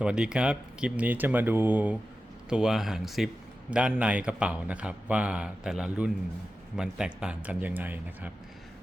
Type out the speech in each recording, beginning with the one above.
สวัสดีครับ คลิปนี้จะมาดูตัวหางซิปด้านในกระเป๋านะครับ ว่าแต่ละรุ่นมันแตกต่างกันยังไงนะครับ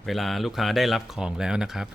เวลาลูกค้าได้รับของแล้วนะครับ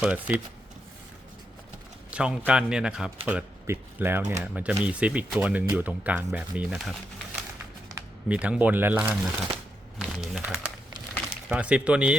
เปิดซิปช่องกั้นเนี่ยนะครับ เปิดปิดแล้วเนี่ยมันจะมีซิปอีกตัวหนึ่งอยู่ตรงกลางแบบนี้นะครับ มีทั้งบนและล่างนะครับอย่างนี้นะครับก็ซิปตัวนี้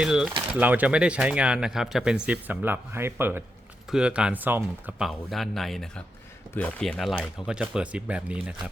เราจะไม่ได้ใช้งานนะครับ จะเป็นซิปสำหรับให้เปิด พื่อการซ่อมกระเป๋าด้านในนะครับเผื่อเปลี่ยนอะไรเขาก็จะเปิดซิปแบบนี้นะครับ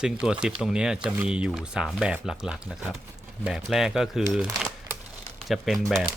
ซึ่งตัวซิปตรงนี้จะมีอยู่ 3 แบบหลักๆนะครับ แบบแรกก็คือจะเป็นแบบ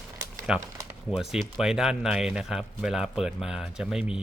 กับหัวซิปไว้ด้านในนะครับ เวลาเปิดมาจะไม่มี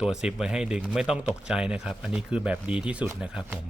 ตัวซิปไว้ให้ดึงไม่ต้องตกใจนะครับ อันนี้คือแบบดีที่สุดนะครับ ผม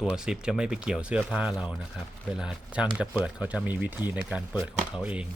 ตัวซิปจะไม่ไปเกี่ยวเสื้อผ้าเรานะครับ เวลาช่างจะเปิดเขาจะมีวิธีในการเปิดของเขาเอง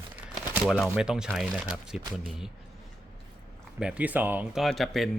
ตัวเราไม่ต้องใช้นะครับซิปตัวนี้ แบบที่ 2 ก็จะเป็น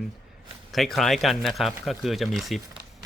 คล้ายๆกันนะครับ ก็คือจะมีซิป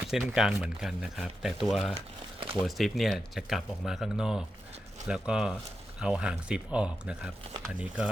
เส้นกลางเหมือนกันนะครับ แต่ตัวหัวซิปเนี่ยจะกลับออกมาข้างนอก แล้วก็เอาหางซิปออกนะครับ อันนี้ก็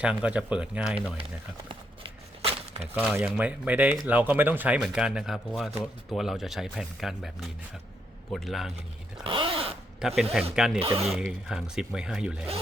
ช่างก็จะเปิดง่ายหน่อยนะครับ แต่ก็ยังไม่ไม่ได้เราก็ไม่ต้องใช้เหมือนกันนะครับ เพราะว่าตัวตัวเราจะใช้แผ่นกั้นแบบนี้นะครับบนล่างอย่างนี้นะครับ ถ้าเป็นแผ่นกั้นเนี่ยจะมีหางซิปไว้ให้อยู่แล้ว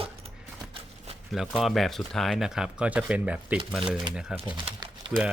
แล้วก็แบบสุดท้ายนะครับก็จะเป็นแบบติดมาเลยนะครับผมเพื่อ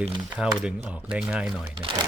ดึงเข้าดึงออกได้ง่ายหน่อยนะครับ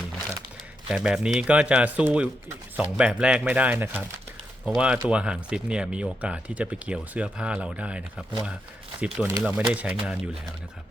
นี้นะครับ แต่แบบนี้ก็จะสู้สองแบบแรกไม่ได้นะครับ เพราะว่าตัวหางซิปเนี่ยมีโอกาสที่จะไปเกี่ยวเสื้อผ้าเราได้นะครับ เพราะว่าซิปตัวนี้เราไม่ได้ใช้งานอยู่แล้วนะครับ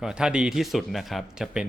ก็ถ้าดีที่สุดนะครับจะเป็น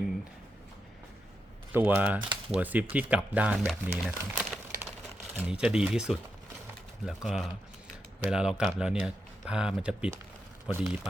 ตัวหัวซิปที่กลับด้านแบบนี้นะครับ อันนี้จะดีที่สุดแล้วก็ เวลาเรากลับแล้วเนี่ยผ้ามันจะปิดพอดีไป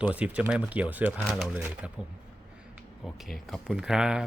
ตัวซิปจะไม่มาเกี่ยวเสื้อผ้าเราเลยครับผม โอเค ขอบคุณครับ